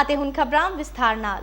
ਅਤੇ ਹੁਣ ਖਬਰਾਂ ਵਿਸਥਾਰ ਨਾਲ।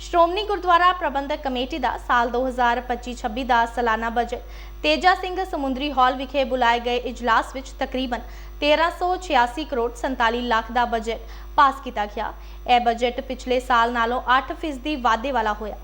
ਸ਼੍ਰੋਮਣੀ ਗੁਰਦੁਆਰਾ ਪ੍ਰਬੰਧਕ ਕਮੇਟੀ ਦਾ ਸਾਲ 2025-26 ਦਾ ਸਾਲਾਨਾ ਬਜਟ, ਤੇਜਾ ਸਿੰਘ ਸਮੁੰਦਰੀ ਹਾਲ ਵਿਖੇ ਬੁਲਾਏ ਗਏ ਇਜਲਾਸ ਵਿੱਚ ਤਕਰੀਬਨ 1386 ਕਰੋੜ 47 ਲੱਖ ਦਾ ਬਜਟ ਪਾਸ ਕੀਤਾ ਗਿਆ। ਇਹ ਬਜਟ ਪਿਛਲੇ ਸਾਲ ਨਾਲੋਂ 8% ਵਾਧੇ ਵਾਲਾ ਹੋਇਆ।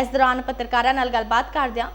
ਇਸ ਦੌਰਾਨ ਪੱਤਰਕਾਰਾਂ ਨਾਲ ਗੱਲਬਾਤ ਕਰਦਿਆਂ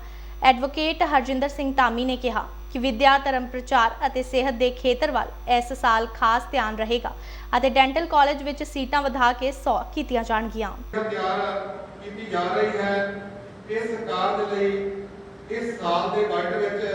ਐਡਵੋਕੇਟ ਹਰਜਿੰਦਰ ਸਿੰਘ ਧਾਮੀ ਨੇ ਕਿਹਾ ਕਿ ਵਿਦਿਆ ਧਰਮ ਪ੍ਰਚਾਰ ਅਤੇ ਸਿਹਤ ਦੇ ਖੇਤਰ ਵੱਲ ਇਸ ਸਾਲ ਖਾਸ ਧਿਆਨ ਰਹੇਗਾ ਅਤੇ ਡੈਂਟਲ ਕਾਲਜ ਵਿੱਚ ਸੀਟਾਂ ਵਧਾ ਕੇ 100 ਕੀਤੀਆਂ ਜਾਣਗੀਆਂ। ਤਿਆਰ ਕੀਤੀ ਜਾ ਰਹੀ ਹੈ। ਇਹ ਸਰਕਾਰ ਦੇ ਲਈ ਇਸ ਸਾਲ ਦੇ ਬਜਟ ਵਿੱਚ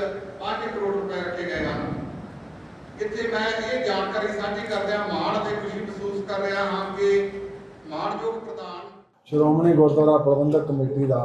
5 ਕਰੋੜ ਰੁਪਏ ਰੱਖੇ ਗਏ ਹਨ। ਇੱਥੇ ਮੈਂ ਇਹ ਜਾਣਕਾਰੀ ਸਾਂਝੀ ਕਰਦਿਆਂ ਮਾਣ ਅਤੇ ਖੁਸ਼ੀ ਮਹਿਸੂਸ ਕਰ ਰਿਹਾ ਹਾਂ ਕਿ ਮਾਣਯੋਗ ਪ੍ਰਧਾਨ ਸ਼੍ਰੋਮਣੀ ਗੁਰਦੁਆਰਾ ਪ੍ਰਬੰਧਕ ਕਮੇਟੀ ਦਾ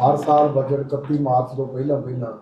ਹਰ ਸਾਲ ਬਜਟ 31 ਮਾਰਚ ਤੋਂ ਪਹਿਲਾਂ ਪਹਿਲਾਂ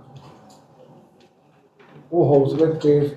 ਉਹ ਹਾਊਸ ਵਿੱਚ ਪੇਸ਼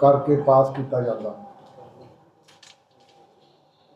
ਕਰਕੇ ਪਾਸ ਕੀਤਾ ਜਾਂਦਾ।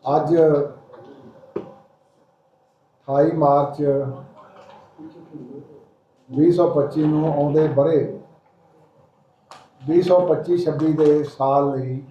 ਅੱਜ 28 ਮਾਰਚ 2025 ਨੂੰ ਆਉਂਦੇ ਬਰੇ 2025-26 ਦੇ ਸਾਲ ਲਈ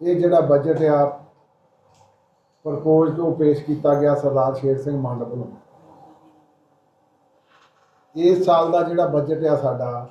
ਇਹ ਜਿਹੜਾ ਬਜਟ ਆ ਪ੍ਰਪੋਜ਼ ਤੋਂ ਪੇਸ਼ ਕੀਤਾ ਗਿਆ ਸਰਦਾਰ ਸ਼ੇਰ ਸਿੰਘ ਮੰਡ ਵੱਲੋਂ। ਇਸ ਸਾਲ ਦਾ ਜਿਹੜਾ ਬਜਟ ਆ ਸਾਡਾ,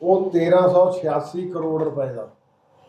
ਉਹ 1386 ਕਰੋੜ ਰੁਪਏ ਦਾ।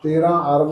13 ਅਰਬ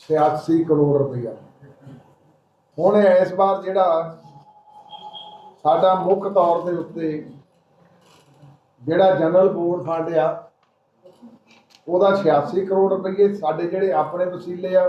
86 ਕਰੋੜ ਰੁਪਇਆ ਹੁਣ ਇਸ ਵਾਰ ਜਿਹੜਾ ਸਾਡਾ ਮੁੱਖ ਤੌਰ ਦੇ ਉੱਤੇ ਜਿਹੜਾ ਜਨਰਲ ਬੋਰਡ ਫੰਡ ਆ ਉਹਦਾ 86 ਕਰੋੜ ਰੁਪਏ ਸਾਡੇ ਜਿਹੜੇ ਆਪਣੇ ਵਸੀਲੇ ਆ,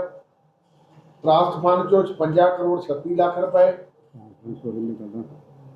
ਟਰਸਟ ਫੰਡ ਚੋਂ 56 ਕਰੋੜ 36 ਲੱਖ ਰੁਪਏ।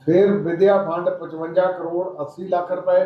ਫਿਰ ਵਿਦਿਆ ਫੰਡ 55 ਕਰੋੜ 80 ਲੱਖ ਰੁਪਏ,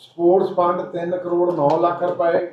ਸਪੋਰਟਸ ਫੰਡ 3 ਕਰੋੜ 9 ਲੱਖ ਰੁਪਏ,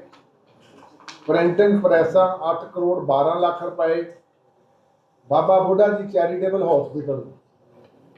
ਪ੍ਰਿੰਟਿੰਗ ਪ੍ਰੈਸਾਂ 8 ਕਰੋੜ 12 ਲੱਖ ਰੁਪਏ। ਬਾਬਾ ਬੁੱਢਾ ਜੀ ਚੈਰੀਟੇਬਲ ਹਸਪੀਟਲ,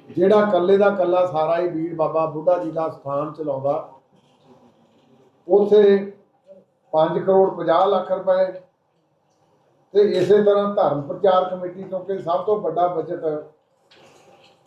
ਜਿਹੜਾ ਕੱਲੇ ਦਾ ਕੱਲਾ ਸਾਰਾ ਹੀ ਵੀਰ ਬਾਬਾ ਬੁੱਢਾ ਜੀ ਦਾ ਸਥਾਨ ਚਲਾਉਂਦਾ। ਉਥੇ 5 ਕਰੋੜ 50 ਲੱਖ ਰੁਪਏ ਤੇ ਇਸੇ ਤਰ੍ਹਾਂ ਧਰਮ ਪ੍ਰਚਾਰ ਕਮੇਟੀ, ਕਿਉਂਕਿ ਸਭ ਤੋਂ ਵੱਡਾ ਬਜਟ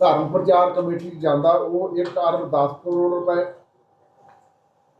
ਧਰਮ ਪ੍ਰਚਾਰ ਕਮੇਟੀ 'ਚ ਜਾਂਦਾ, ਉਹ 1 ਅਰਬ 10 ਕਰੋੜ ਰੁਪਏ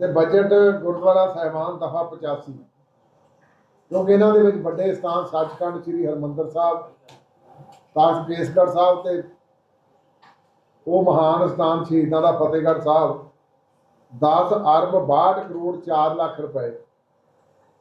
ਤੇ ਬਜਟ ਗੁਰਦੁਆਰਾ ਸਾਹਿਬਾਨ ਦਫਾ 85 ਕਿਉਂਕਿ ਇਹਨਾਂ ਦੇ ਵਿੱਚ ਵੱਡੇ ਸਥਾਨ ਸੱਚਖੰਡ ਸ੍ਰੀ ਹਰਮੰਦਰ ਸਾਹਿਬ ਤਖਤ ਕੇਸਗੜ੍ਹ ਸਾਹਿਬ ਤੇ ਉਹ ਮਹਾਨ ਸਥਾਨ ਸ਼ਹੀਦਾਂ ਦਾ ਫਤਿਹਗੜ੍ਹ ਸਾਹਿਬ। 10 ਅਰਬ 62 ਕਰੋੜ 4 ਲੱਖ ਰੁਪਏ।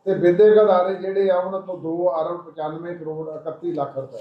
ਤੇ ਵਿਦਿਅਕ ਅਦਾਰੇ ਜਿਹੜੇ ਆ, ਉਹਨਾਂ ਤੋਂ 2 ਅਰਬ 95 ਕਰੋੜ 31 ਲੱਖ ਰੁਪਏ।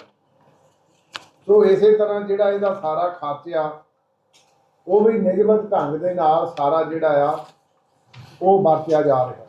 ਸੋ ਇਸੇ ਤਰ੍ਹਾਂ ਜਿਹੜਾ ਇਹਦਾ ਸਾਰਾ ਖਰਚਾ, ਉਹ ਵੀ ਨਿਯਮਤ ਢੰਗ ਦੇ ਨਾਲ ਸਾਰਾ ਜਿਹੜਾ ਆ, ਉਹ ਵਰਤਿਆ ਜਾ ਰਿਹਾ।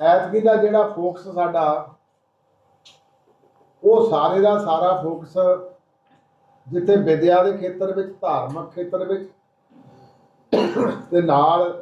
ਐਤਕੀ ਦਾ ਜਿਹੜਾ ਫੋਕਸ ਸਾਡਾ, ਉਹ ਸਾਰੇ ਦਾ ਸਾਰਾ ਫੋਕਸ ਜਿੱਥੇ ਵਿਦਿਆ ਦੇ ਖੇਤਰ ਵਿੱਚ, ਧਾਰਮਿਕ ਖੇਤਰ ਵਿੱਚ ਤੇ ਨਾਲ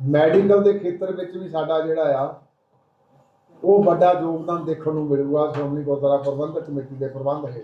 ਮੈਡੀਕਲ ਦੇ ਖੇਤਰ ਵਿੱਚ ਵੀ ਸਾਡਾ ਜਿਹੜਾ ਆ, ਉਹ ਵੱਡਾ ਯੋਗਦਾਨ ਦੇਖਣ ਨੂੰ ਮਿਲੂਗਾ ਸ਼੍ਰੋਮਣੀ ਗੁਰਦੁਆਰਾ ਪ੍ਰਬੰਧਕ ਕਮੇਟੀ ਦੇ ਪ੍ਰਬੰਧ ਹੈ